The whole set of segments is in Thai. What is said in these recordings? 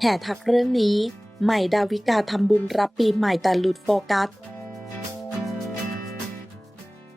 แห่ทักเรื่องนี้ ใหม่ดาวิกาทำบุญรับปีใหม่แต่หลุดโฟกัส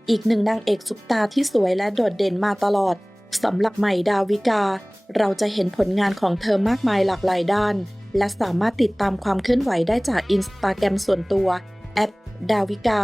อีกหนึ่งนางเอกซุปตาที่สวยและโดดเด่นมาตลอดสำหรับใหม่ดาวิกา เราจะเห็นผลงานของเธอมากมายหลากหลายด้าน และสามารถติดตามความเคลื่อนไหวได้จากอินสตาแกรมส่วนตัวแอปดาวิกา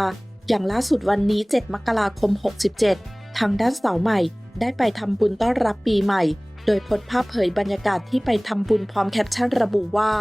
อย่างล่าสุดวันนี้ 7 มกราคม 67 ทางด้านสาวใหม่ ได้ไปทำบุญต้อนรับปีใหม่ โดยโพสต์ภาพเผยบรรยากาศที่ไปทำบุญพร้อมแคปชั่นระบุว่า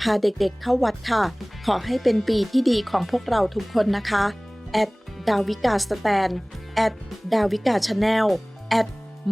พาเด็กๆเข้าวัดค่ะ ขอให้เป็นปีที่ดีของพวกเราทุกคนนะคะแอดดาวิกาสแตนแอดดาวิกาชาแนลแอด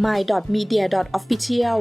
my media official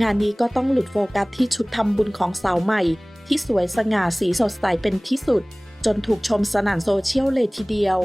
งานนี้ก็ต้องหลุดโฟกัสที่ชุดทำบุญของสาวใหม่ ที่สวยสง่าสีสดใสเป็นที่สุด จนถูกชมสนั่นโซเชียลเลยทีเดียว